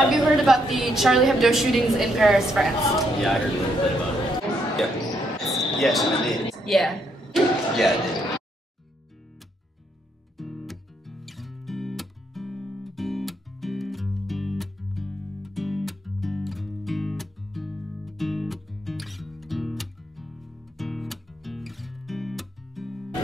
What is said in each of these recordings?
Have you heard about the Charlie Hebdo shootings in Paris, France? Yeah, I heard a little bit about it. Yeah. Yes, I did. Yeah. Yeah, I did.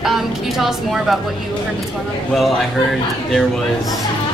Um, can you tell us more about what you heard this one on? Well, I heard there was,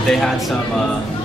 they had some uh,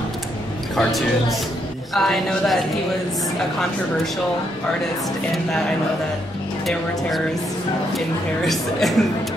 cartoons. I know that he was a controversial artist and that I know that there were terrorists in Paris and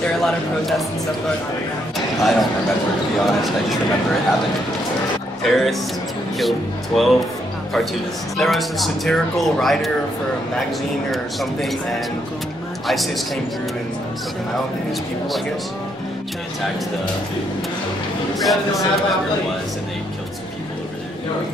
there are a lot of protests and stuff going on. I don't remember to be honest. I just remember it happened. Terrorists killed 12 cartoonists. There was a satirical writer for a magazine or something, and ISIS came through and took them out and his people, I guess. They attacked the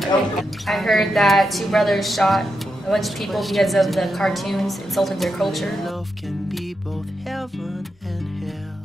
I heard that two brothers shot a bunch of people because of the cartoons insulted their culture. Love can be both heaven and hell.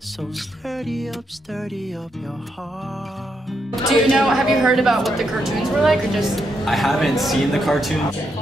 So sturdy up, sturdy up your heart. Do you know, have you heard about what the cartoons were like, or just? I haven't seen the cartoon.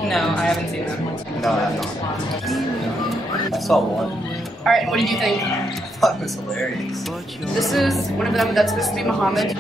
No, I haven't seen them. No, I have not. I saw one. Alright, what did you think? I thought it was hilarious. This is one of them that's supposed to be Muhammad.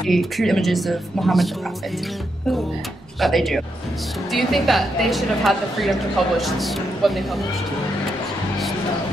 The crude images of Muhammad the Prophet. That they do. Do you think that they should have had the freedom to publish what they published?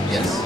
Yes.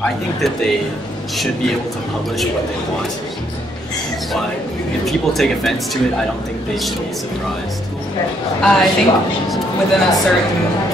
I think that they should be able to publish what they want. But if people take offense to it, I don't think they should be surprised. I think within a certain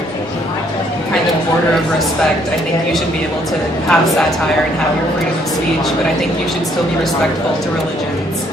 kind of border of respect, I think you should be able to have satire and have your freedom of speech, but I think you should still be respectful to religions.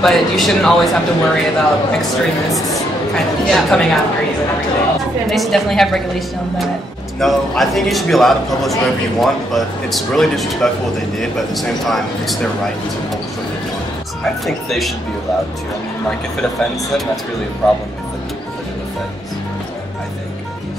But you shouldn't always have to worry about extremists kind of coming after you and everything. They should definitely have regulation on that. No, I think you should be allowed to publish whatever you want, but it's really disrespectful what they did, but at the same time, it's their right to publish what they want. I think they should be allowed to. I mean, like, if it offends them, that's really a problem with the people that it offends.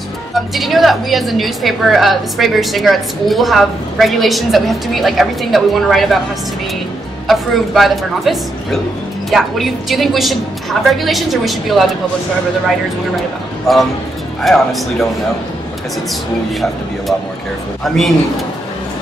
I. Um, did you know that we as a newspaper, uh, the Sprayberry Stinger at school, have regulations that we have to meet? Like everything that we want to write about has to be approved by the front office? Really? Yeah, what do you, do you think we should have regulations or we should be allowed to publish whatever the writers want to write about? Um, I honestly don't know. Because at school, you have to be a lot more careful. I mean,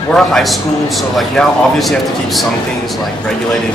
we're a high school, so like now obviously you have to keep some things like regulated.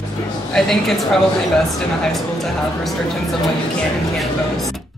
I think it's probably best in a high school to have restrictions on what you can and can't post.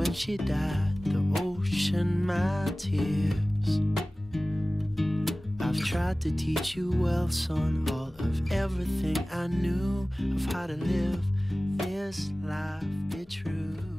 When she died, the ocean, my tears. I've tried to teach you well, son, all of everything I knew of how to live this life be true.